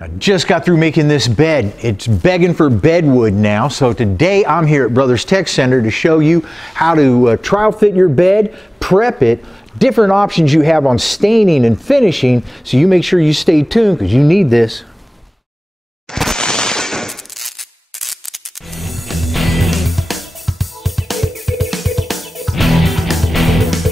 I just got through making this bed. It's begging for bedwood now. So today I'm here at Brothers Tech Center to show you how to uh, trial fit your bed, prep it, different options you have on staining and finishing. So you make sure you stay tuned because you need this.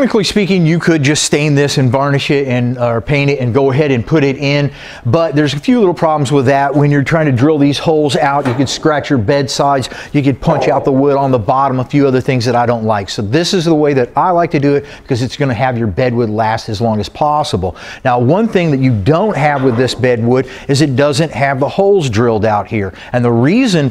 Technically speaking, you could just stain this and varnish it and or paint it and go ahead and put it in. But there's a few little problems with that. When you're trying to drill these holes out, you could scratch your bed sides. You could punch out the wood on the bottom. A few other things that I don't like. So this is the way that I like to do it because it's going to have your bed wood last as long as possible. Now, one thing that you don't have with this bed wood is it doesn't have the holes drilled out here. And the reason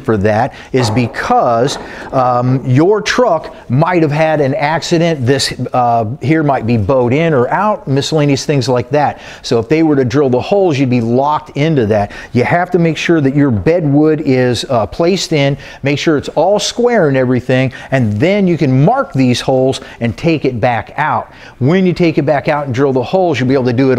for that is because um, your truck might have had an accident. This uh, uh, here might be bowed in or out, miscellaneous things like that. So if they were to drill the holes, you'd be locked into that. You have to make sure that your bed wood is uh, placed in, make sure it's all square and everything, and then you can mark these holes and take it back out. When you take it back out and drill the holes, you'll be able to do it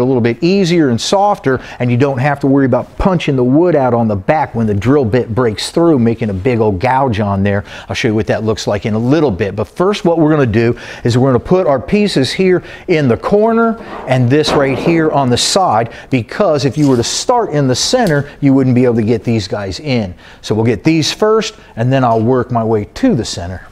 a little bit easier and softer, and you don't have to worry about punching the wood out on the back when the drill bit breaks through, making a big old gouge on there. I'll show you what that looks like in a little bit. But first, what we're going to do is we're going to put our pieces here in the corner and this right here on the side because if you were to start in the center, you wouldn't be able to get these guys in. So we'll get these first and then I'll work my way to the center.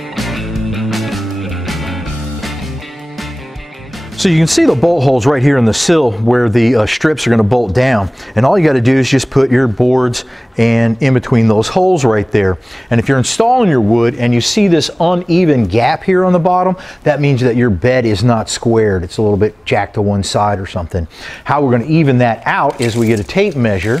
So you can see the bolt holes right here in the sill where the uh, strips are going to bolt down. And all you got to do is just put your boards and in between those holes right there. And if you're installing your wood and you see this uneven gap here on the bottom, that means that your bed is not squared. It's a little bit jacked to one side or something. How we're going to even that out is we get a tape measure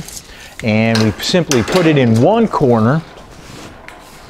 and we simply put it in one corner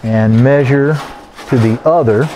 and measure to the other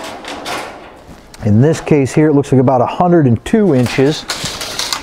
in this case here, it looks like about 102 inches.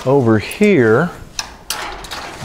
Over here,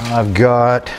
I've got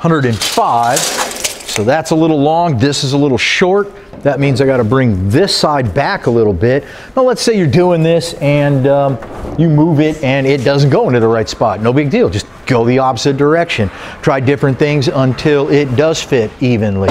105. So that's a little long. This is a little short. That means I got to bring this side back a little bit. Now let's say you're doing this and um, you move it and it doesn't go into the right spot. No big deal. Just go the opposite direction. Try different things until it does fit evenly.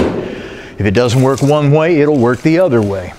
If it doesn't work one way, it'll work the other way.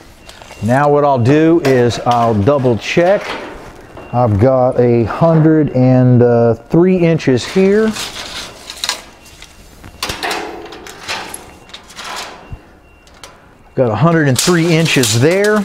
Now what I'll do is I'll double check. I've got a hundred and uh, three inches here. Got 103 inches there.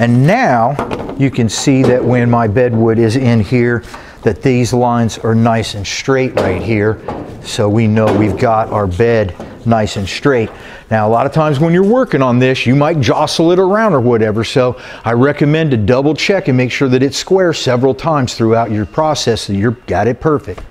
And now you can see that when my bedwood is in here, that these lines are nice and straight right here. So we know we've got our bed nice and straight. Now, a lot of times when you're working on this, you might jostle it around or whatever. So I recommend to double check and make sure that it's square several times throughout your process so you've got it perfect.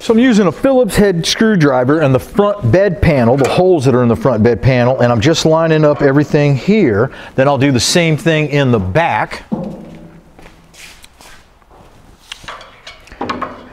So I'm using a Phillips head screwdriver and the front bed panel, the holes that are in the front bed panel, and I'm just lining up everything here. Then I'll do the same thing in the back.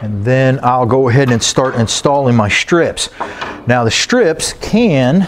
And then I'll go ahead and start installing my strips. Now the strips can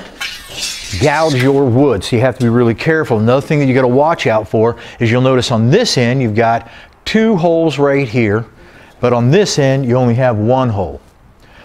gouge your wood, so you have to be really careful. Another thing that you got to watch out for is you'll notice on this end you've got two holes right here, but on this end you only have one hole.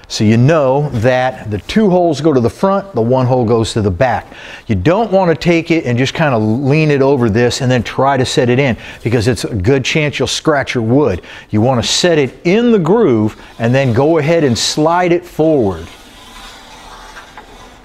So you know that the two holes go to the front, the one hole goes to the back. You don't want to take it and just kind of lean it over this and then try to set it in because it's a good chance you'll scratch your wood. You want to set it in the groove and then go ahead and slide it forward.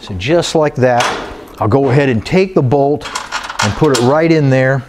So just like that, I'll go ahead and take the bolt and put it right in there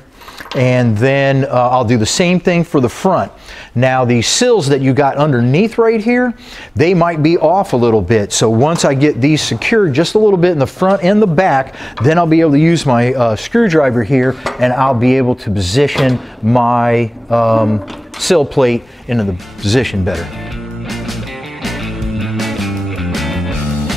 and then uh, I'll do the same thing for the front. Now these sills that you got underneath right here, they might be off a little bit. So once I get these secured just a little bit in the front and the back, then I'll be able to use my uh, screwdriver here and I'll be able to position my um, sill plate into the position better.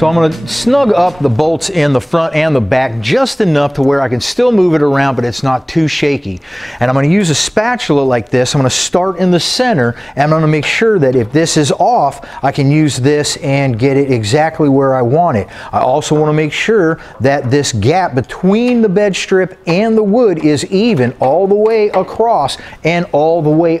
So I'm going to snug up the bolts in the front and the back just enough to where I can still move it around, but it's not too shaky. And I'm going to use a spatula like this. I'm going to start in the center and I'm going to make sure that if this is off, I can use this and get it exactly where I want it. I also want to make sure that this gap between the bed strip and the wood is even all the way across and all the way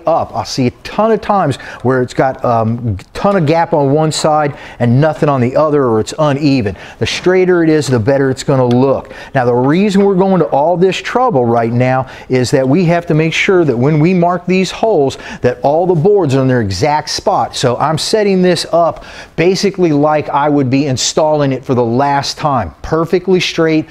up. I see a ton of times where it's got a um, ton of gap on one side and nothing on the other or it's uneven. The straighter it is, the better it's going to look. Now the reason we're going to all this trouble right now is that we have to make sure that when we mark these holes that all the boards are in their exact spot. So I'm setting this up basically like I would be installing it for the last time. Perfectly straight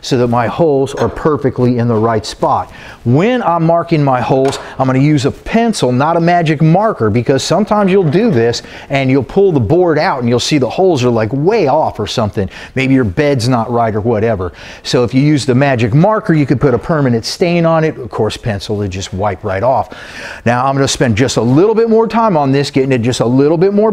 so that my holes are perfectly in the right spot. When I'm marking my holes, I'm going to use a pencil, not a magic marker, because sometimes you'll do this and you'll pull the board out and you'll see the holes are like way off or something. Maybe your bed's not right or whatever. So if you use the magic marker, you could put a permanent stain on it. Of course, pencil to just wipe right off. Now I'm going to spend just a little bit more time on this, getting it just a little bit more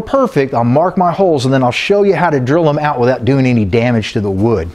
perfect. I'll mark my holes and then I'll show you how to drill them out without doing any damage to the wood.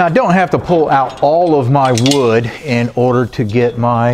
Now I don't have to pull out all of my wood in order to get my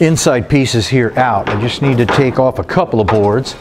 inside pieces here out. I just need to take off a couple of boards.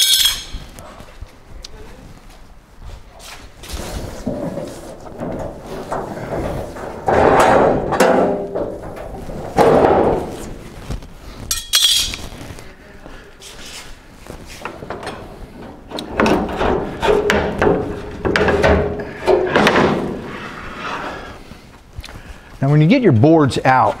Now when you get your boards out,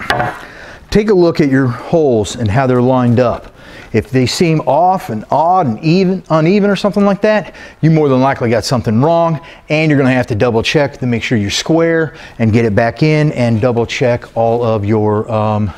take a look at your holes and how they're lined up. If they seem off and odd and even uneven or something like that, you more than likely got something wrong and you're gonna have to double check to make sure you're square and get it back in and double check all of your um,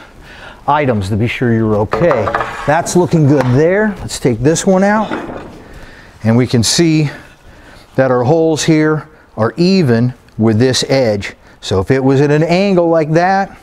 items to be sure you're okay. That's looking good there. Let's take this one out and we can see that our holes here are even with this edge. So if it was at an angle like that,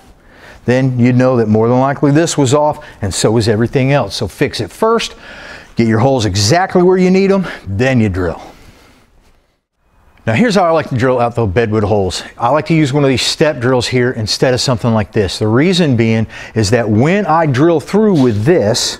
then you'd know that more than likely this was off and so was everything else. So fix it first, get your holes exactly where you need them, then you drill. Now here's how I like to drill out the bedwood holes. I like to use one of these step drills here instead of something like this. The reason being is that when I drill through with this,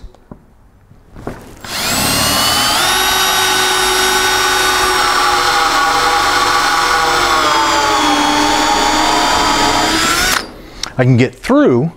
I can get through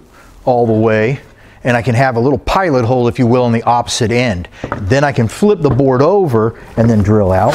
all the way and I can have a little pilot hole, if you will, on the opposite end. Then I can flip the board over and then drill out.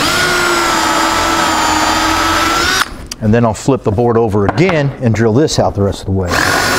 And then I'll flip the board over again and drill this out the rest of the way.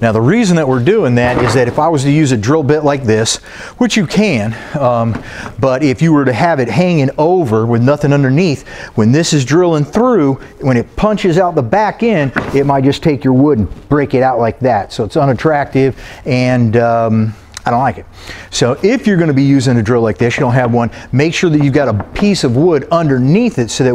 Now the reason that we're doing that is that if I was to use a drill bit like this, which you can, um, but if you were to have it hanging over with nothing underneath, when this is drilling through, when it punches out the back end, it might just take your wood and break it out like that. So it's unattractive and um, I don't like it. So if you're going to be using a drill like this, you don't have one, make sure that you've got a piece of wood underneath it so that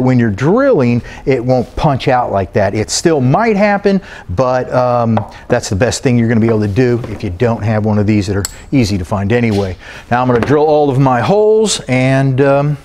when you're drilling, it won't punch out like that. It still might happen, but um, that's the best thing you're going to be able to do if you don't have one of these that are easy to find anyway. Now I'm going to drill all of my holes and um,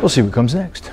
we'll see what comes next.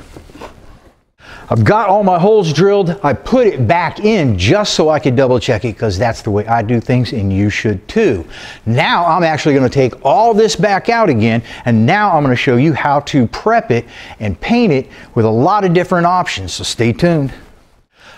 I've got all my holes drilled. I put it back in just so I could double check it because that's the way I do things and you should too. Now I'm actually going to take all this back out again and now I'm going to show you how to prep it and paint it with a lot of different options. So stay tuned.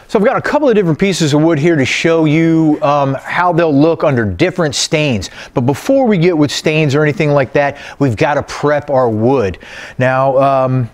So I've got a couple of different pieces of wood here to show you um, how they'll look under different stains. But before we get with stains or anything like that, we've got to prep our wood. Now, um,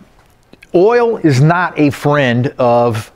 Oil is not a friend of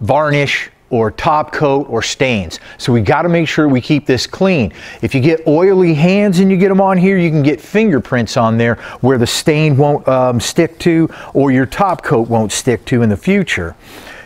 varnish or top coat or stains. So we got to make sure we keep this clean. If you get oily hands and you get them on here, you can get fingerprints on there where the stain won't um, stick to or your top coat won't stick to in the future.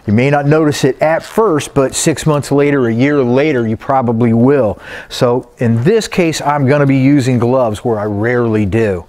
You may not notice it at first, but six months later, a year later, you probably will. So in this case, I'm going to be using gloves where I rarely do.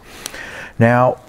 Now,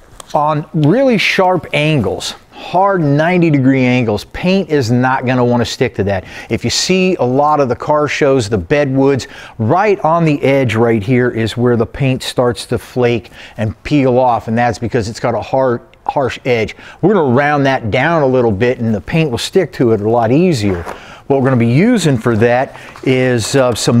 on really sharp angles, hard 90 degree angles, paint is not going to want to stick to that. If you see a lot of the car shows, the bedwoods, right on the edge right here is where the paint starts to flake and peel off, and that's because it's got a hard harsh edge. We're going to round that down a little bit and the paint will stick to it a lot easier. What we're going to be using for that is uh, some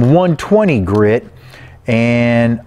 120 grit and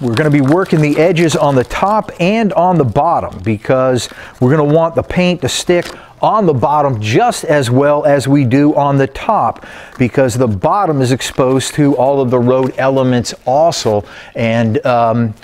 we're going to be working the edges on the top and on the bottom because we're going to want the paint to stick on the bottom just as well as we do on the top because the bottom is exposed to all of the road elements also and um,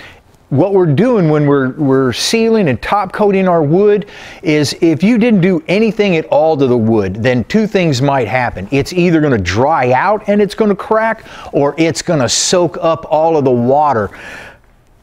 what we're doing when we're, we're sealing and top coating our wood is if you didn't do anything at all to the wood, then two things might happen. It's either going to dry out and it's going to crack, or it's going to soak up all of the water.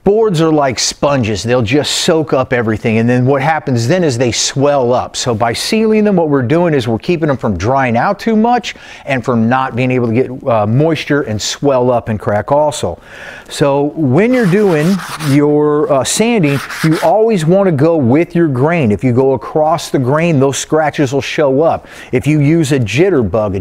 Boards are like sponges. They'll just soak up everything. And then what happens then is they swell up. So by sealing them, what we're doing is we're keeping them from drying out too much and from not being able to get uh, moisture and swell up and crack also. So when you're doing your uh, sanding, you always want to go with your grain. If you go across the grain, those scratches will show up. If you use a jitterbug, a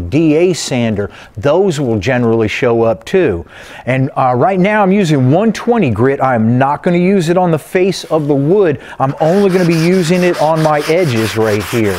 DA sander, those will generally show up too. And uh, right now I'm using 120 grit. I'm not going to use it on the face of the wood. I'm only going to be using it on my edges right here.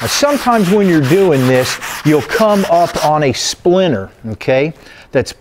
Now, sometimes when you're doing this, you'll come up on a splinter, okay, that's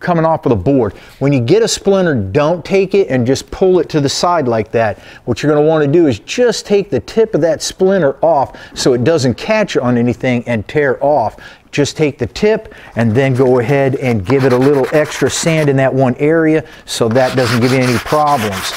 coming off of the board. When you get a splinter, don't take it and just pull it to the side like that. What you're going to want to do is just take the tip of that splinter off so it doesn't catch on anything and tear off. Just take the tip and then go ahead and give it a little extra sand in that one area so that doesn't give you any problems.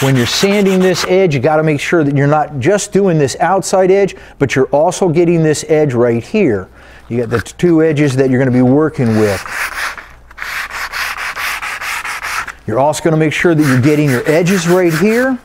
When you're sanding this edge, you got to make sure that you're not just doing this outside edge, but you're also getting this edge right here. You got the two edges that you're going to be working with. You're also going to make sure that you're getting your edges right here.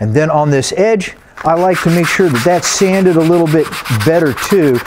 And then on this edge, I like to make sure that that's sanded a little bit better too.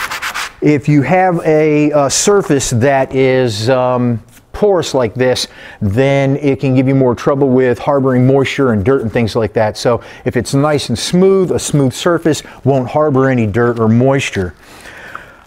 If you have a, a surface that is um, porous like this, then it can give you more trouble with harboring moisture and dirt and things like that. So if it's nice and smooth, a smooth surface won't harbor any dirt or moisture.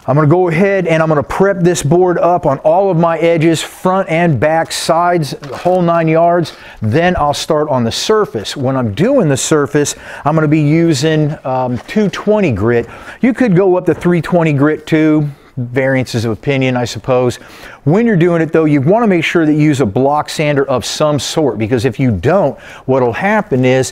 I'm going to go ahead and I'm going to prep this board up on all of my edges, front and back, sides, the whole nine yards. Then I'll start on the surface. When I'm doing the surface, I'm going to be using um, 220 grit. You could go up to 320 grit too variances of opinion, I suppose. When you're doing it though, you want to make sure that you use a block sander of some sort because if you don't, what'll happen is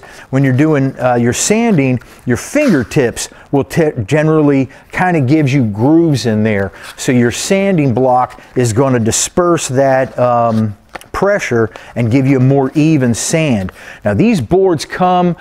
when you're doing uh, your sanding, your fingertips will generally kind of gives you grooves in there. So your sanding block is going to disperse that um, pressure and give you a more even sand. Now these boards come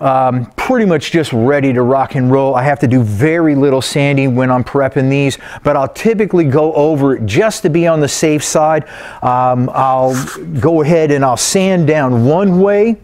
um, pretty much just ready to rock and roll. I have to do very little sanding when I'm prepping these, but I'll typically go over it just to be on the safe side. Um, I'll go ahead and I'll sand down one way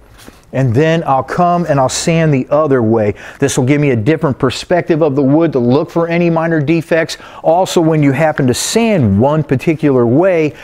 and then I'll come and I'll sand the other way. This will give me a different perspective of the wood to look for any minor defects. Also, when you happen to sand one particular way,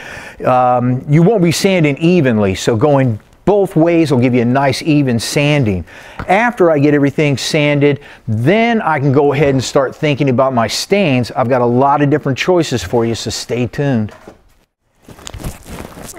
um, you won't be sanding evenly. So going both ways will give you a nice even sanding. After I get everything sanded, then I can go ahead and start thinking about my stains. I've got a lot of different choices for you, so stay tuned.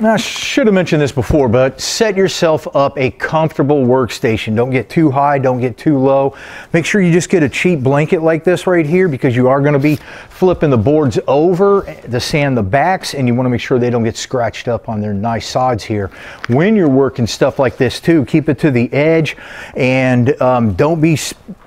I should have mentioned this before, but set yourself up a comfortable workstation. Don't get too high, don't get too low. Make sure you just get a cheap blanket like this right here because you are going to be flipping the boards over to sand the backs and you want to make sure they don't get scratched up on their nice sides here. When you're working stuff like this too, keep it to the edge and um, don't be,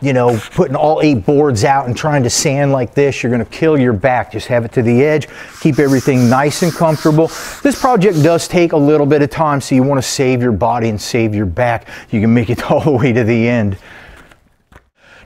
you know, putting all eight boards out and trying to sand like this. You're going to kill your back. Just have it to the edge. Keep everything nice and comfortable. This project does take a little bit of time, so you want to save your body and save your back. You can make it all the way to the end.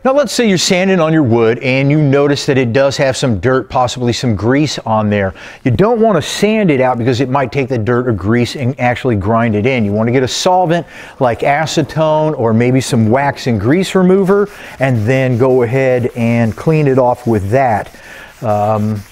Now let's say you're sanding on your wood and you notice that it does have some dirt, possibly some grease on there. You don't want to sand it out because it might take the dirt or grease and actually grind it in. You want to get a solvent like acetone or maybe some wax and grease remover and then go ahead and clean it off with that. Um,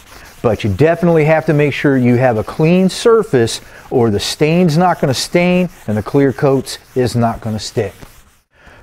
but you definitely have to make sure you have a clean surface or the stain's not going to stain and the clear coats is not going to stick.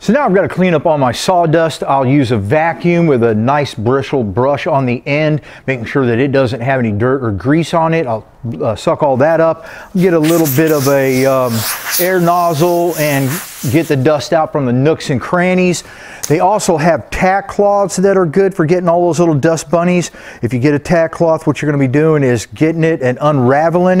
So now I've got to clean up all my sawdust. I'll use a vacuum with a nice bristle brush on the end, making sure that it doesn't have any dirt or grease on it. I'll uh, suck all that up, get a little bit of a um, air nozzle and get the dust out from the nooks and crannies. They also have tack cloths that are good for getting all those little dust bunnies. If you get a tack cloth, what you're going to be doing is getting it and unraveling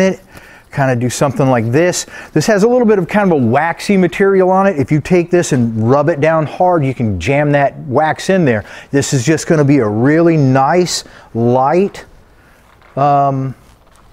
it kind of do something like this. This has a little bit of kind of a waxy material on it. If you take this and rub it down hard, you can jam that wax in there. This is just going to be a really nice, light um,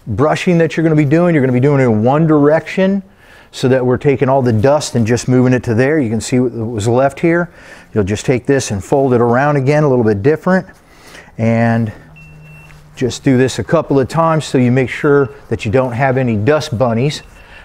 brushing that you're going to be doing. You're going to be doing it in one direction so that we're taking all the dust and just moving it to there. You can see what was left here. You'll just take this and fold it around again a little bit different. And just do this a couple of times so you make sure that you don't have any dust bunnies.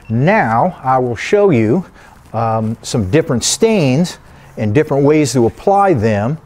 Now I will show you um, some different stains and different ways to apply them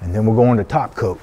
and then we'll go into top coat.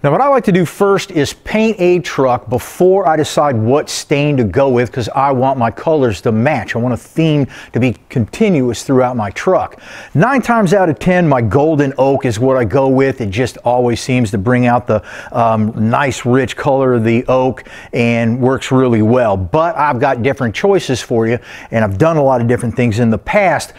Now what I like to do first is paint a truck before I decide what stain to go with because I want my colors to match. I want a theme to be continuous throughout my truck. Nine times out of ten my golden oak is what I go with. It just always seems to bring out the um, nice rich color of the oak and works really well. But I've got different choices for you and I've done a lot of different things in the past.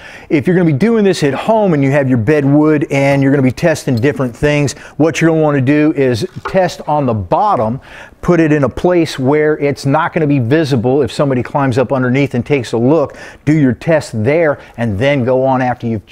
If you're going to be doing this at home and you have your bed wood and you're going to be testing different things, what you're going to want to do is is test on the bottom, put it in a place where it's not going to be visible if somebody climbs up underneath and takes a look. Do your test there and then go on after you've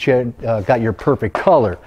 uh, got your perfect color.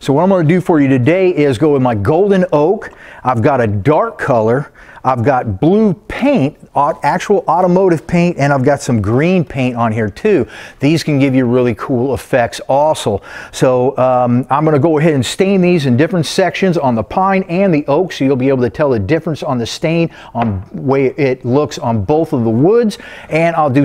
So what I'm going to do for you today is go with my golden oak. I've got a dark color. I've got blue paint, actual automotive paint, and I've got some green paint on here too. These can give you really cool effects also. So um, I'm going to go ahead and stain these in different sections on the pine and the oak so you'll be able to tell the difference on the stain on way it looks on both of the woods and I'll do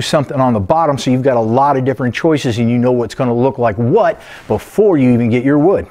something on the bottom so you've got a lot of different choices and you know what's going to look like what before you even get your wood.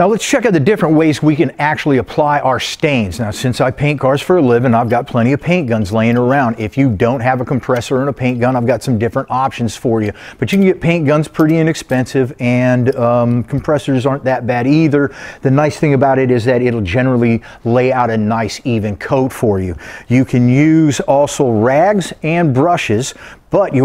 Now let's check out the different ways we can actually apply our stains. Now since I paint cars for a living, I've got plenty of paint guns laying around. If you don't have a compressor and a paint gun, I've got some different options for you. But you can get paint guns pretty inexpensive and um, compressors aren't that bad either. The nice thing about it is that it'll generally lay out a nice even coat for you. You can use also rags and brushes, but you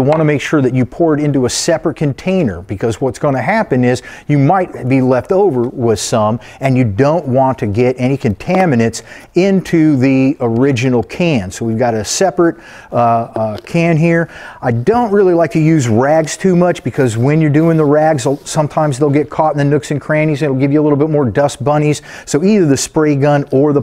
want to make sure that you pour it into a separate container because what's going to happen is you might be left over with some and you don't want to get any contaminants into the original can. So we've got a separate uh, uh, can here. I don't really like to use rags too much because when you're doing the rags, sometimes they'll get caught in the nooks and crannies. And it'll give you a little bit more dust bunnies. So either the spray gun or the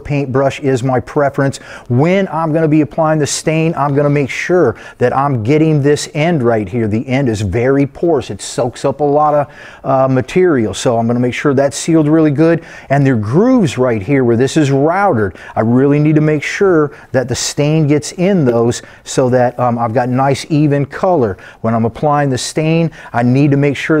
paintbrush is my preference. When I'm going to be applying the stain, I'm going to make sure that I'm getting this end right here. The end is very porous. It soaks up a lot of uh, material. So I'm going to make sure that's sealed really good. And there are grooves right here where this is routed. I really need to make sure that the stain gets in those so that um, I've got nice even color. When I'm applying the stain, I need to make sure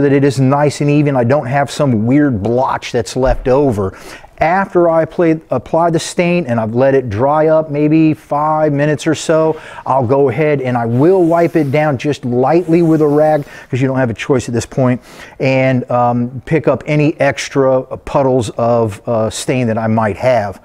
that it is nice and even. I don't have some weird blotch that's left over after I apply, apply the stain and I've let it dry up maybe five minutes or so, I'll go ahead and I will wipe it down just lightly with a rag because you don't have a choice at this point and um, pick up any extra puddles of uh, stain that I might have.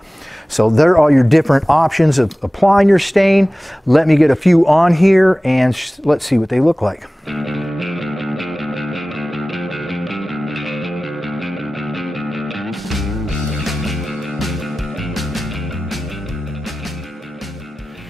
So there are your different options of applying your stain. Let me get a few on here and let's see what they look like.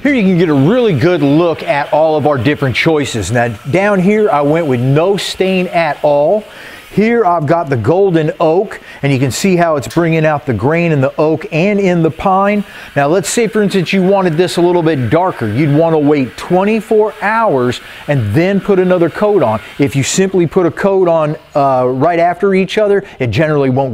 Here you can get a really good look at all of our different choices. Now down here I went with no stain at all. Here I've got the golden oak, and you can see how it's bringing out the grain in the oak and in the pine. Now let's say for instance you wanted this a little bit darker. You'd want to wait 24 hours and then put another coat on. If you simply put a coat on uh, right after each other, it generally won't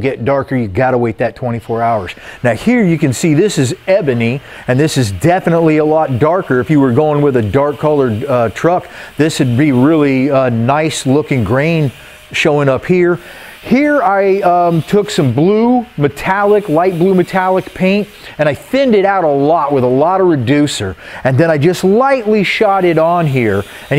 get darker. You've got to wait that 24 hours. Now here you can see this is ebony, and this is definitely a lot darker. If you were going with a dark colored uh, truck, this would be really uh, nice looking grain showing up here. Here I um, took some blue metallic, light blue metallic paint and I thinned it out a lot with a lot of reducer and then I just lightly shot it on here and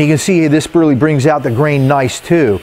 you can see this really brings out the grain nice too.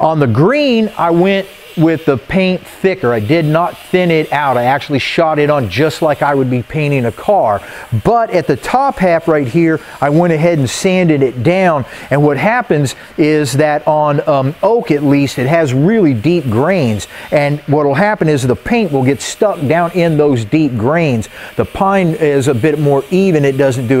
On the green I went with the paint thicker. I did not thin it out. I actually shot it on just like I would be painting a car. But at the top half right here, I went ahead and sanded it down. And what happens is that on um, oak at least, it has really deep grains. And what will happen is the paint will get stuck down in those deep grains. The pine is a bit more even. It doesn't do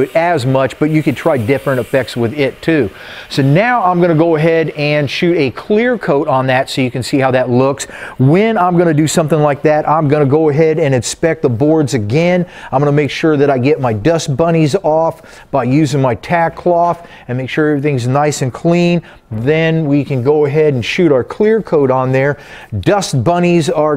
it as much, but you can try different effects with it too. So now I'm going to go ahead and shoot a clear coat on that so you can see how that looks looks. When I'm going to do something like that, I'm going to go ahead and inspect the boards again. I'm going to make sure that I get my dust bunnies off by using my tack cloth and make sure everything's nice and clean. Then we can go ahead and shoot our clear coat on there. Dust bunnies are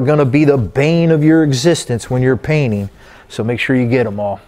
going to be the bane of your existence when you're painting. So make sure you get them all.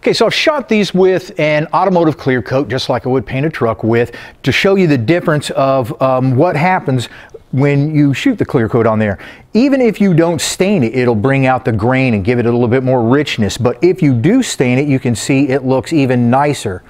Okay, so I've shot these with an automotive clear coat, just like I would paint a truck with, to show you the difference of um, what happens when you shoot the clear coat on there. Even if you don't stain it, it'll bring out the grain and give it a little bit more richness. But if you do stain it, you can see it looks even nicer.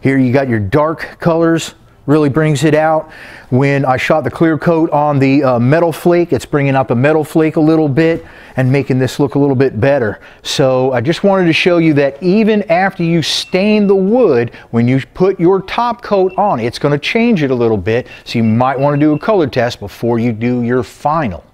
Here you got your dark colors, really brings it out. When I shot the clear coat on the uh, metal flake, it's bringing up the metal flake a little bit and making this look a little bit better. So I just wanted to show you that even after you stain the wood, when you put your top coat on, it's going to change it a little bit. So you might want to do a color test before you do your final.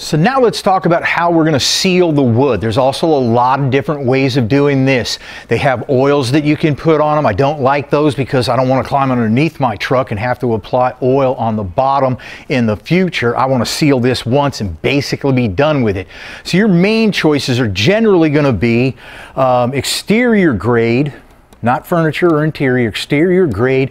So now let's talk about how we're going to seal the wood. There's also a lot of different ways of doing this. They have oils that you can put on them. I don't like those because I don't want to climb underneath my truck and have to apply oil on the bottom in the future. I want to seal this once and basically be done with it. So your main choices are generally going to be um, exterior grade, not furniture or interior, exterior grade,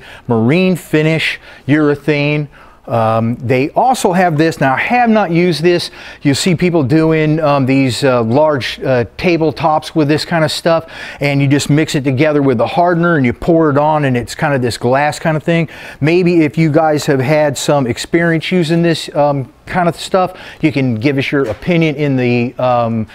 marine finish, urethane, um, they also have this, now I have not used this, you see people doing um, these uh, large uh, tabletops with this kind of stuff and you just mix it together with the hardener and you pour it on and it's kind of this glass kind of thing. Maybe if you guys have had some experience using this um, kind of stuff, you can give us your opinion in the um,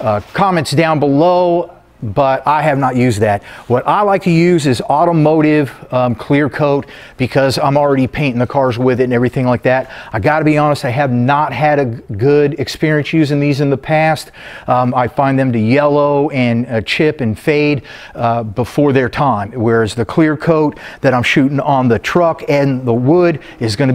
uh, comments down below but I have not used that. What I like to use is automotive um, clear coat because I'm already painting the cars with it and everything like that. I got to be honest, I have not had a good experience using these in the past. Um, I find them to yellow and uh, chip and fade uh, before their time, whereas the clear coat that I'm shooting on the truck and the wood is going to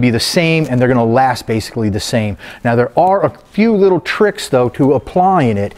be the same and they're going to last basically the same. Now there are a few little tricks though to applying it.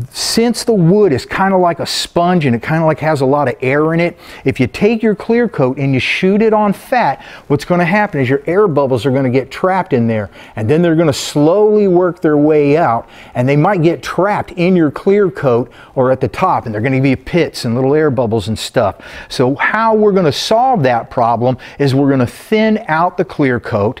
Since the wood is kind of of like a sponge and it kind of like has a lot of air in it. If you take your clear coat and you shoot it on fat, what's going to happen is your air bubbles are going to get trapped in there and then they're going to slowly work their way out and they might get trapped in your clear coat or at the top and they're going to be pits and little air bubbles and stuff. So how we're going to solve that problem is we're going to thin out the clear coat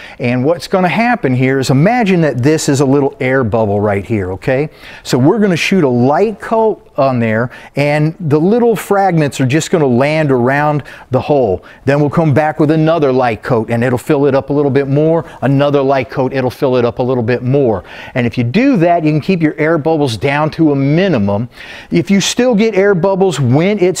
and what's going to happen here is imagine that this is a little air bubble right here, okay? So we're going to shoot a light coat on there and the little fragments are just going to land around the hole. Then we'll come back with another light coat and it'll fill it up a little bit more. Another light coat, it'll fill it up a little bit more. And if you do that, you can keep your air bubbles down to a minimum. If you still get air bubbles when it's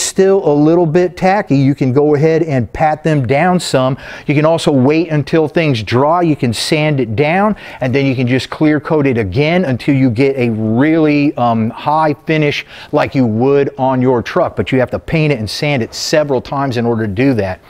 still a little bit tacky, you can go ahead and pat them down some. You can also wait until things dry. You can sand it down and then you can just clear coat it again until you get a really um, high finish like you would on your truck, but you have to paint it and sand it several times in order to do that.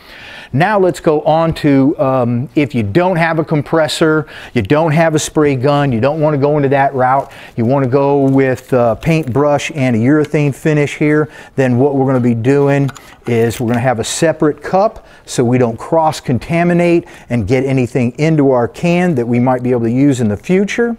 Now let's go on to um, if you don't have a compressor, you don't have a spray gun, you don't want to go into that route, you want to go with uh, paintbrush and a urethane finish here, then what we're going to be doing is we're going to have a separate cup so we don't cross contaminate and get anything into our can that we might be able to use in the future.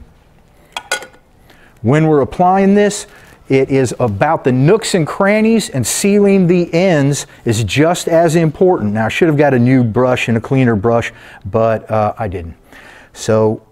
When we're applying this, it is about the nooks and crannies and sealing the ends is just as important. Now I should have got a new brush and a cleaner brush, but uh, I didn't. So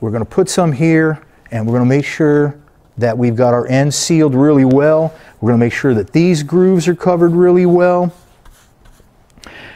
we're going to put some here and we're going to make sure that we've got our ends sealed really well. We're going to make sure that these grooves are covered really well.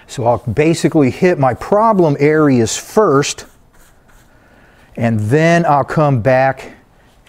So I'll basically hit my problem areas first and then I'll come back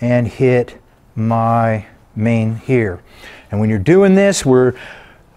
and hit my main here. And when you're doing this, we're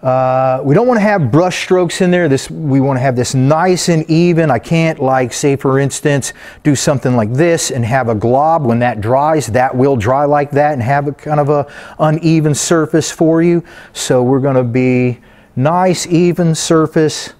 uh, we don't want to have brush strokes in there. This we want to have this nice and even. I can't like say for instance do something like this and have a glob when that dries. That will dry like that and have a kind of a uneven surface for you. So we're going to be nice even surface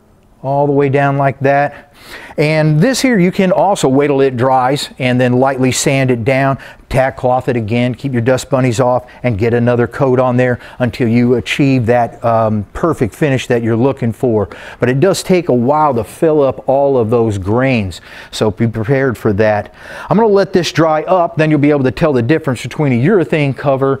all the way down like that. And this here you can also wait till it dries and then lightly sand it down, tack cloth it again, keep your dust bunnies off and get another coat on there until you achieve that um, perfect finish that you're looking for. But it does take a while to fill up all of those grains, so be prepared for that. I'm going to let this dry up, then you'll be able to tell the difference between a urethane cover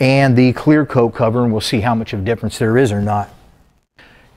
and the clear coat cover and we'll see how much of a difference there is or not.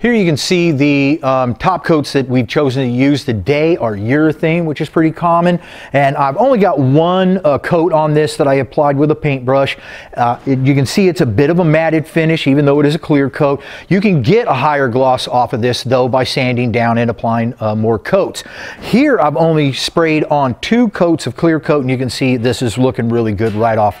Here you can see the um, top coats that we've chosen to use today are urethane, which is pretty common. And I've only got one uh, coat on this that I applied with a paintbrush. Uh, it, you can see it's a bit of a matted finish, even though it is a clear coat. You can get a higher gloss off of this, though, by sanding down and applying uh, more coats. Here I've only sprayed on two coats of clear coat, and you can see this is looking really good right off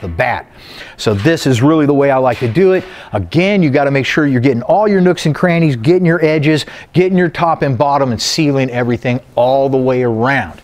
the bat. So this is really the way I like to do it. Again, you got to make sure you're getting all your nooks and crannies, getting your edges, getting your top and bottom and sealing everything all the way around.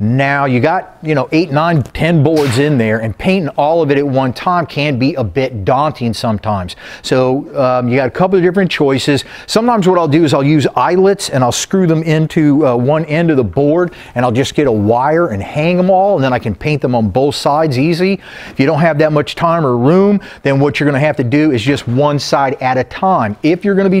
Now you got, you know, eight, nine, ten boards in there and painting all of it at one time can be a bit daunting sometimes. So um, you got a couple of different choices. Sometimes what I'll do is I'll use eyelets and I'll screw them into uh, one end of the board and I'll just get a wire and hang them all and then I can paint them on both sides easy. If you don't have that much time or room, then what you're going to have to do is just one side at a time. If you're going to be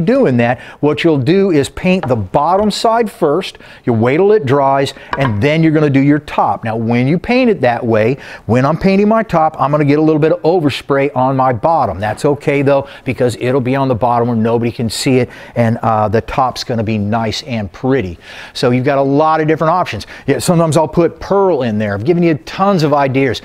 doing that, what you'll do is paint the bottom side first. You wait till it dries and then you're going to to do your top. Now, when you paint it that way, when I'm painting my top, I'm going to get a little bit of overspray on my bottom. That's okay though, because it'll be on the bottom where nobody can see it, and uh, the top's going to be nice and pretty. So you've got a lot of different options. Yeah, sometimes I'll put pearl in there. I've given you tons of ideas.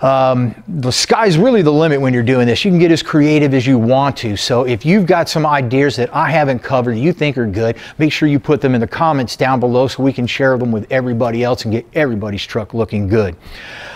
Um, the sky's really the limit when you're doing this. You can get as creative as you want to. So if you've got some ideas that I haven't covered you think are good, make sure you put them in the comments down below so we can share them with everybody else and get everybody's truck looking good.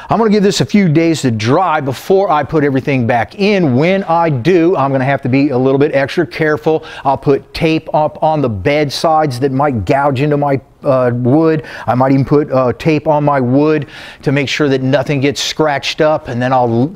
I'm going to give this a few days to dry before I put everything back in. When I do, I'm going to have to be a little bit extra careful. I'll put tape up on the bed sides that might gouge into my uh, wood. I might even put uh, tape on my wood to make sure that nothing gets scratched up and then I'll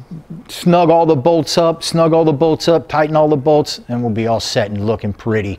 snug all the bolts up, snug all the bolts up, tighten all the bolts, and we'll be all set and looking pretty.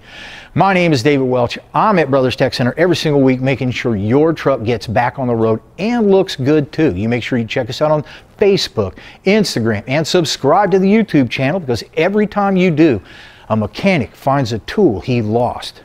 My name is David Welch. I'm at Brothers Tech Center every single week making sure your truck gets back on the road and looks good too. You make sure you check us out on Facebook, Instagram, and subscribe to the YouTube channel because every time you do, a mechanic finds a tool he lost.